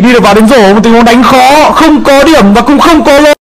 đi được vào đến rổ, một tình huống đánh khó, không có điểm và cũng không có lỗi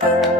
Bye.